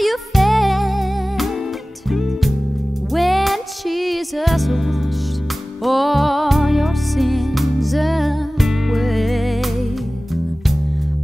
you felt when Jesus washed all your sins away.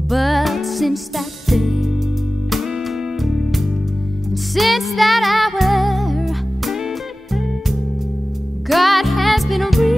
But since that day, and since that hour, God has been real.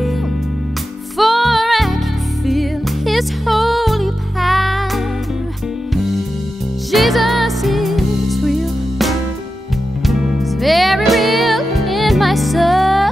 Very real in my soul.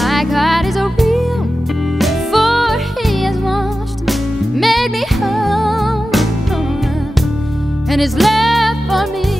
My God is a real, for He has washed, made me whole, and His love for me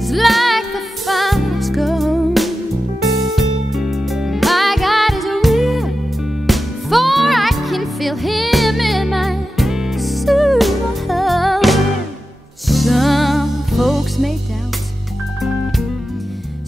is like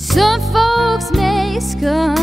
some folks may scorn,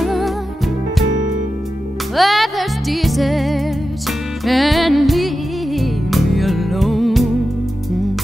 others desert and leave me alone.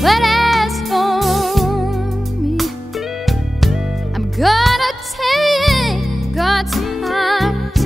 But as for me, I'm gonna take God's heart,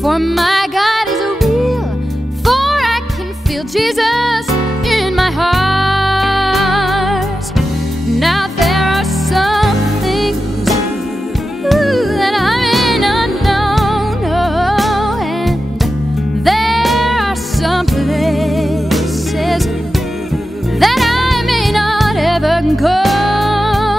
for my God is real, for I can feel Jesus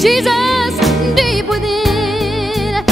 Jesus deep within.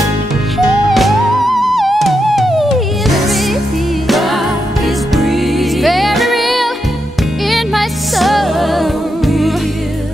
He is real. God is real. Very real in my soul.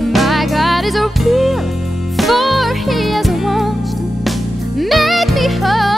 My God is a real, for He has washed, made me whole.